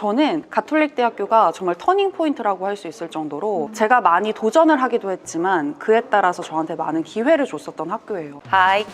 저는 가톨릭 대학교가 정말 터닝 포인트라고 할 수 있을 정도로 제가 많이 도전을 하기도 했지만 그에 따라서 저한테 많은 기회를 줬었던 학교예요. 하이.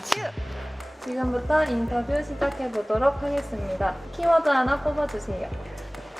지금부터 인터뷰 시작해 보도록 하겠습니다. 키워드 하나 뽑아주세요.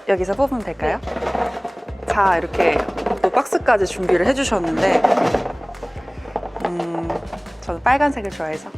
여기서 뽑으면 될까요? 자, 이렇게 또 박스까지 준비를 해주셨는데, 음, 저는 빨간색을 좋아해서.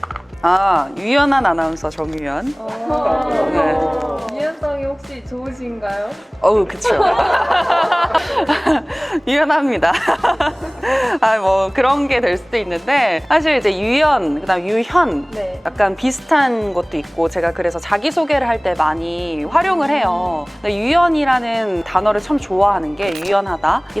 아, 유연한 아나운서 정유연. 네. 유연성이 혹시 좋으신가요? 어우, 그쵸. 유연합니다. 아, 뭐, 그런 게 될 수도 있는데, 사실 이제 유연, 그 다음 유현, 네. 약간 비슷한 것도 있고 제가 그래서 자기 소개를 할 때 많이 활용을 해요. 근데 유연이라는 단어를 참 좋아하는 게 유연하다. 이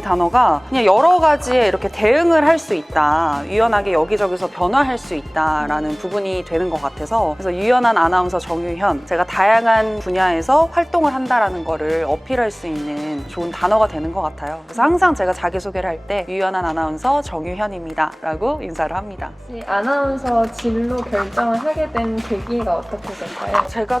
단어가 그냥 여러 가지에 이렇게 대응을 할 수 있다. 유연하게 여기저기서 변화할 수 있다라는 부분이 되는 것 같아서 그래서 유연한 아나운서 정유현 제가 다양한 분야에서 활동을 한다라는 거를 어필할 수 있는 좋은 단어가 되는 것 같아요. 그래서 항상 제가 자기 소개를 할 때 유연한 아나운서 정유현입니다. 라고 인사를 합니다. 혹시 아나운서 진로 결정을 하게 된 계기가 어떻게 될까요? 제가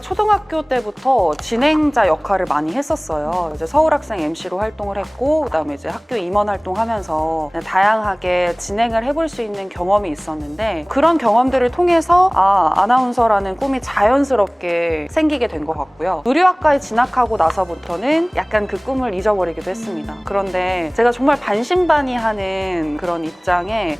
초등학교 때부터 진행자 역할을 많이 했었어요. 이제 서울학생 MC로 활동을 했고, 그 다음에 이제 학교 임원 활동하면서 다양하게 진행을 해볼 수 있는 경험이 있었는데 그런 경험들을 통해서 아 아나운서라는 꿈이 자연스럽게 생기게 된 것 같고요. 의료학과에 진학하고 나서부터는 약간 그 꿈을 잊어버리기도 했습니다. 그런데 제가 정말 반신반의하는 그런 입장에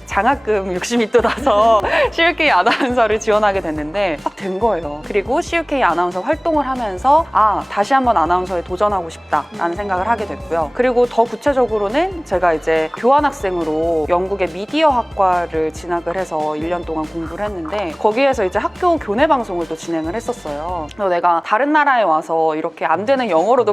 장학금 60이 뜯어서 CUK 아나운서를 지원하게 됐는데 딱 된 거예요. 그리고 CUK 아나운서 활동을 하면서 아 다시 한번 아나운서에 도전하고 싶다라는 생각을 하게 됐고요. 그리고 더 구체적으로는 제가 이제 교환학생으로 영국의 미디어 학과를 진학을 해서 1년 동안 공부를 했는데 거기에서 이제 학교 교내 방송을 또 진행을 했었어요. 그래서 내가 다른 나라에 와서 이렇게 안 되는 영어로도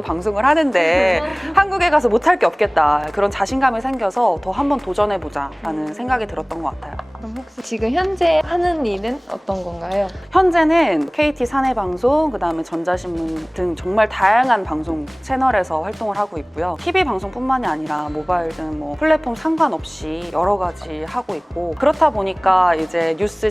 방송을 하는데 한국에 가서 못할 게 없겠다 그런 자신감이 생겨서 더 한번 도전해보자 라는 생각이 들었던 것 같아요. 그럼 혹시 지금 현재 하는 일은 어떤 건가요? 현재는 KT 사내 방송, 그 다음에 전자신문 등 정말 다양한 방송 채널에서 활동을 하고 있고요. TV 방송뿐만이 아니라 모바일 등 뭐 플랫폼 상관없이 여러 가지 하고 있고 그렇다 보니까 이제 뉴스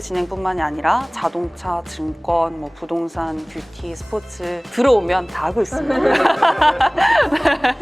진행뿐만이 아니라 자동차, 증권, 뭐 부동산, 뷰티, 스포츠 들어오면 다 하고 있습니다.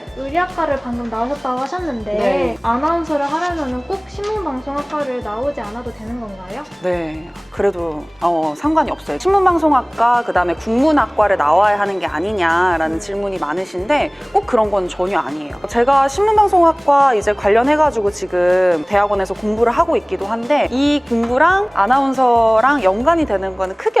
의리학과를 방금 나오셨다고 하셨는데 네. 아나운서를 하려면 꼭 신문방송학과를 나오지 않아도 되는 건가요? 네, 그래도 어, 상관이 없어요. 신문방송학과 그다음에 국문학과를 나와야 하는 게 아니냐라는 질문이 많으신데 꼭 그런 건 전혀 아니에요. 제가 신문방송학과 이제 관련해가지고 지금 대학원에서 공부를 하고 있기도 한데 이 공부랑 아나운서랑 연관이 되는 거는 크게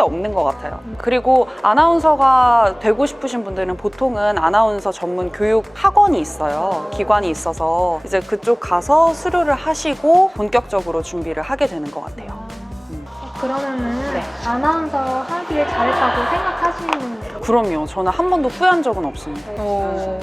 없는 것 같아요. 그리고 아나운서가 되고 싶으신 분들은 보통은 아나운서 전문 교육 학원이 있어요. 기관이 있어서 이제 그쪽 가서 수료를 하시고 본격적으로 준비를 하게 되는 것 같아요. 어, 그러면은 네. 아나운서 하길 잘했다고 생각하시는? 그럼요. 저는 한 번도 후회한 적은 없습니다.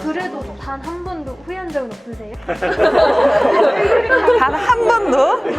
그래도 단 한 번도 후회한 적은 없으세요? 단 한 번도?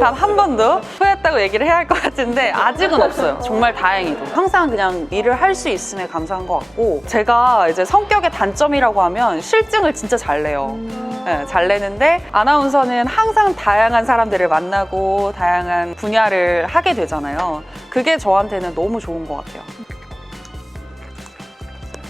단 한 번도? 후회했다고 얘기를 해야 할 것 같은데 아직은 없어요. 정말 다행히도. 항상 그냥 일을 할 수 있음에 감사한 것 같고 제가 이제 성격의 단점이라고 하면 실증을 진짜 잘 내요. 네, 잘 내는데 아나운서는 항상 다양한 사람들을 만나고 다양한 분야를 하게 되잖아요. 그게 저한테는 너무 좋은 것 같아요.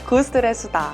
그 스트레스다.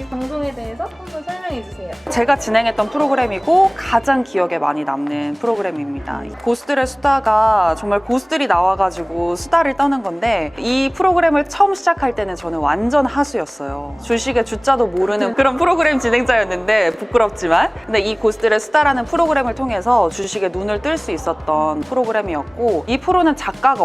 이 방송에 대해서 한번 설명해 주세요. 제가 진행했던 프로그램이고 가장 기억에 많이 남는 프로그램입니다. 고수들의 수다가 정말 고수들이 나와가지고 수다를 떠는 건데 이 프로그램을 처음 시작할 때는 저는 완전 하수였어요. 주식의 주자도 모르는 그런 프로그램 진행자였는데 부끄럽지만 근데 이 고수들의 수다라는 프로그램을 통해서 주식에 눈을 뜰 수 있었던 프로그램이었고 이 프로는 작가가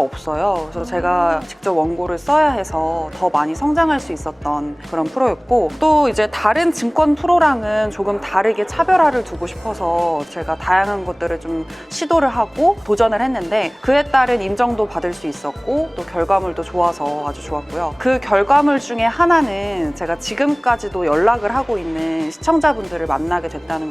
없어요. 그래서 제가 직접 원고를 써야 해서 더 많이 성장할 수 있었던 그런 프로였고 또 이제 다른 증권 프로랑은 조금 다르게 차별화를 두고 싶어서 제가 다양한 것들을 좀 시도를 하고 도전을 했는데 그에 따른 인정도 받을 수 있었고 또 결과물도 좋아서 아주 좋았고요. 그 결과물 중에 하나는 제가 지금까지도 연락을 하고 있는 시청자분들을 만나게 됐다는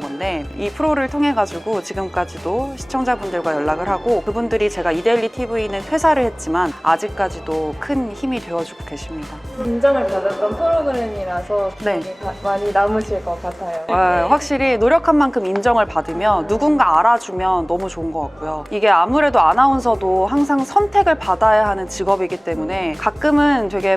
건데 이 프로를 통해 가지고 지금까지도 시청자분들과 연락을 하고 그분들이 제가 이데일리 TV는 퇴사를 했지만 아직까지도 큰 힘이 되어주고 계십니다. 인정을 받았던 프로그램이라서 네. 많이 남으실 것 같아요. 네, 확실히 노력한 만큼 인정을 받으면 누군가 알아주면 너무 좋은 것 같고요. 이게 아무래도 아나운서도 항상 선택을 받아야 하는 직업이기 때문에 가끔은 되게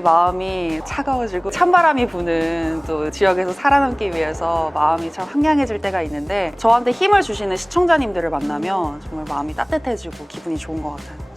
마음이 차가워지고 찬바람이 부는 또 지역에서 살아남기 위해서 마음이 참 황량해질 때가 있는데 저한테 힘을 주시는 시청자님들을 만나면 정말 마음이 따뜻해지고 기분이 좋은 것 같아요.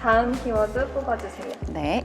다음 키워드 뽑아주세요. 네.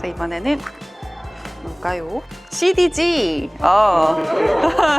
자, 이번에는 뭘까요? CDG. 어.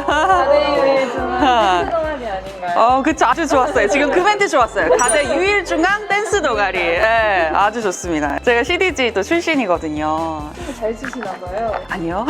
가대 유일 중앙 댄스 동아리 아닌가요? 어, 그쵸. 아주 좋았어요. 지금 그 멘트 좋았어요. 가대 유일 중앙 댄스 동아리. 예, 아주 좋습니다. 제가 CDG도 출신이거든요. 춤을 잘 추시나 봐요. 아니요.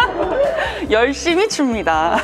열심히 춥니다.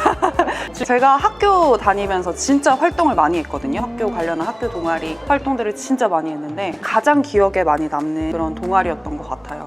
제가 학교 다니면서 진짜 활동을 많이 했거든요. 학교 관련한 학교 동아리 활동들을 진짜 많이 했는데 가장 기억에 많이 남는 그런 동아리였던 것 같아요.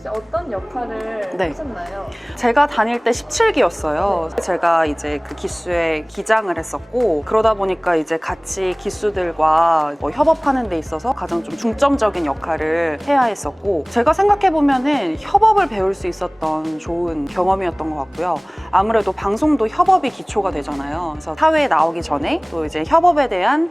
음. 혹시 어떤 역할을 네. 하셨나요? 제가 다닐 때 17기였어요. 제가 이제 그 기수의 기장을 했었고 그러다 보니까 이제 같이 기수들과 뭐 협업하는 데 있어서 가장 좀 중점적인 역할을 해야 했었고 제가 생각해 보면은 협업을 배울 수 있었던 좋은 경험이었던 것 같고요. 아무래도 방송도 협업이 기초가 되잖아요. 그래서 사회에 나오기 전에 또 이제 협업에 대한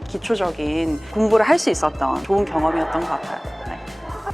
기초적인 공부를 할 수 있었던 좋은 경험이었던 것 같아요.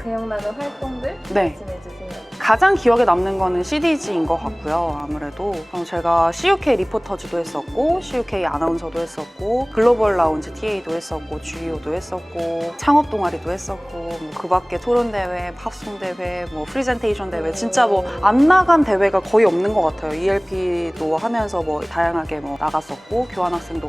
네. 기억나는 활동들 네. 말씀해 주세요. 가장 기억에 남는 거는 CDG인 것 같고요. 아무래도 어, 제가 CUK 리포터즈도 했었고 CUK 아나운서도 했었고 글로벌 라운지 TA도 했었고 GEO도 했었고 창업 동아리도 했었고 뭐 그밖에 토론 대회, 팝송 대회, 뭐 프리젠테이션 대회 진짜 뭐 안 나간 대회가 거의 없는 것 같아요. ELP도 하면서 뭐 다양하게 뭐 나갔었고 교환학생도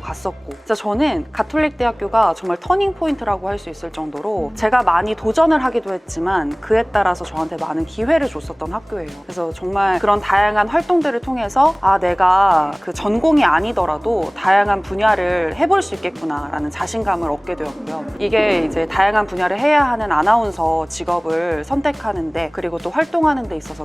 갔었고 진짜 저는 가톨릭 대학교가 정말 터닝 포인트라고 할 수 있을 정도로 제가 많이 도전을 하기도 했지만 그에 따라서 저한테 많은 기회를 줬 었던 학교예요. 그래서 정말 그런 다양한 활동들을 통해서 아 내가 그 전공이 아니더라도 다양한 분야를 해볼 수 있겠구나라는 자신감을 얻게 되었고요. 이게 이제 다양한 분야를 해야 하는 아나운서 직업을 선택하는데 그리고 또 활동하는 데 있어서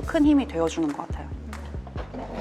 큰 힘이 되어주는 것 같아요.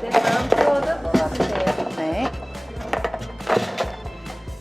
네, 다음 키워드 뽑아주세요. 네.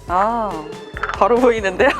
아, 바로 보이는데요?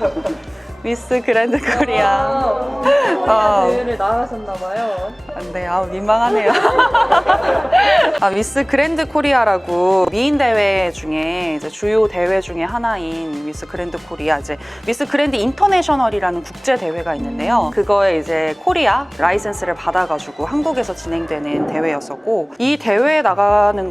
미스 그랜드 코리아. 아, 아. 대회를 나가셨나 봐요. 네, 아 민망하네요. 아, 미스 그랜드 코리아라고 미인 대회 중에 이제 주요 대회 중에 하나인 미스 그랜드 코리아 이제 미스 그랜드 인터내셔널이라는 국제 대회가 있는데요. 그거에 이제 코리아 라이센스를 받아가지고 한국에서 진행되는 대회였었고 이 대회에 나가는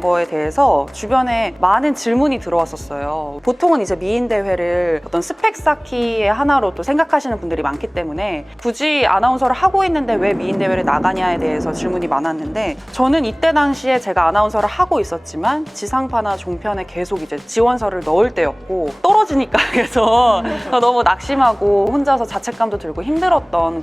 거에 대해서 주변에 많은 질문이 들어왔었어요. 보통은 이제 미인 대회를 어떤 스펙 쌓기의 하나로 또 생각하시는 분들이 많기 때문에 굳이 아나운서를 하고 있는데 왜 미인 대회를 나가냐에 대해서 질문이 많았는데 저는 이때 당시에 제가 아나운서를 하고 있었지만 지상파나 종편에 계속 이제 지원서를 넣을 때였고 떨어지니까 그래서 너무 낙심하고 혼자서 자책감도 들고 힘들었던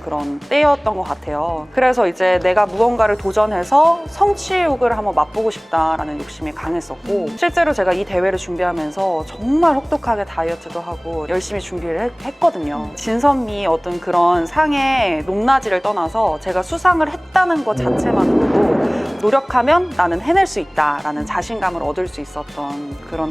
그런 때였던 것 같아요. 그래서 이제 내가 무언가를 도전해서 성취욕을 한번 맛보고 싶다라는 욕심이 강했었고 실제로 제가 이 대회를 준비하면서 정말 혹독하게 다이어트도 하고 열심히 준비를 했- 했거든요. 진선미 어떤 그런 상의 높낮이를 떠나서 제가 수상을 했다 는 것 자체만으로도 노력하면 나는 해낼 수 있다라는 자신감을 얻을 수 있었던 그런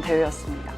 대회였습니다.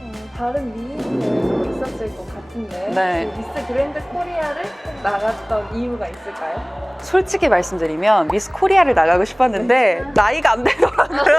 음, 다른 미인 대회도 있었을 것 같은데 네. 그 미스 그랜드 코리아를 꼭 나갔던 이유가 있을까요? 솔직히 말씀드리면 미스 코리아를 나가고 싶었는데 나이가 안 되더라고요.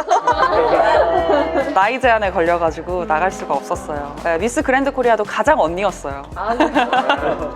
나이 제한에 걸려가지고 나갈 수가 없었어요. 네, 미스 그랜드 코리아도 가장 언니였어요. 아, 그래요? 그럼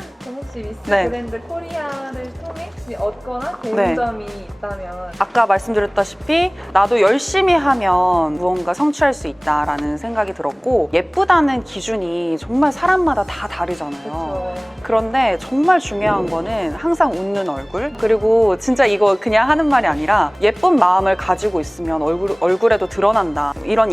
혹시 미스 네. 그랜드 코리아를 통해 혹시 얻거나 배운 네. 점이 있다면 아까 말씀드렸다시피 나도 열심히 하면 무언가 성취할 수 있다라는 생각이 들었고 예쁘다는 기준이 정말 사람마다 다 다르잖아요. 그렇죠. 그런데 정말 중요한 거는 항상 웃는 얼굴 그리고 진짜 이거 그냥 하는 말이 아니라 예쁜 마음을 가지고 있으면 얼굴, 얼굴에도 드러난다 이런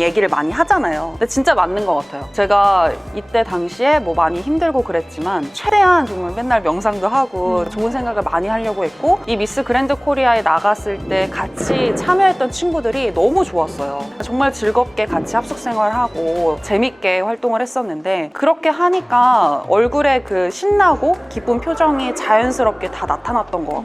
얘기를 많이 하잖아요 근데 진짜 맞는 것 같아요 제가 이때 당시에 뭐 많이 힘들고 그랬지만 최대한 정말 맨날 명상도 하고 좋은 생각을 많이 할 하려고 했고 이 미스 그랜드 코리아에 나갔을 때 같이 참여했던 친구들이 너무 좋았어요. 정말 즐겁게 같이 합숙 생활하고 재밌게 활동을 했었는데 그렇게 하니까 얼굴에 그 신나고 기쁜 표정이 자연스럽게 다 나타났던 것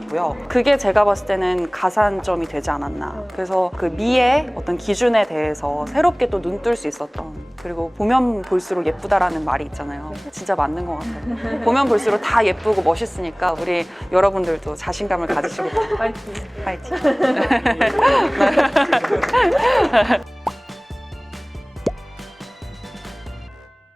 같고요. 그게 제가 봤을 때는 가산점이 되지 않았나. 그래서 그 미의 어떤 기준에 대해서 새롭게 또 눈뜰 수 있었던 그리고 보면 볼수록 예쁘다라는 말이 있잖아요. 진짜 맞는 것 같아요. 보면 볼수록 다 예쁘고 멋있으니까 우리 여러분들도 자신감을 가지시고 파이팅. 파이팅.